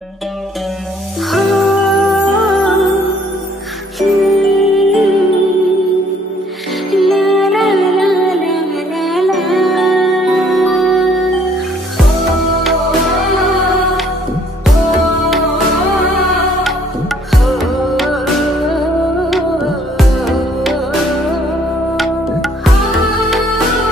thank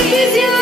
easier.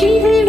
dreaming.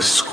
was